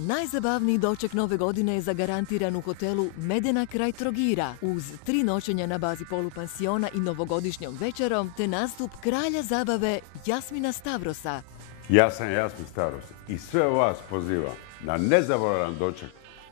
Najzabavniji doček nove godine je zagarantiran u hotelu Medena kraj Trogira uz tri noćenja na bazi polupansiona i novogodišnjom večerom te nastup kralja zabave Jasmina Stavrosa. Ja sam Jasmin Stavros i sve vas pozivam na nezaboravan doček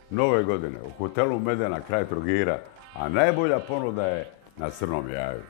nove godine u hotelu Medena kraj Trogira, a najbolja ponuda je na Crnom jaju.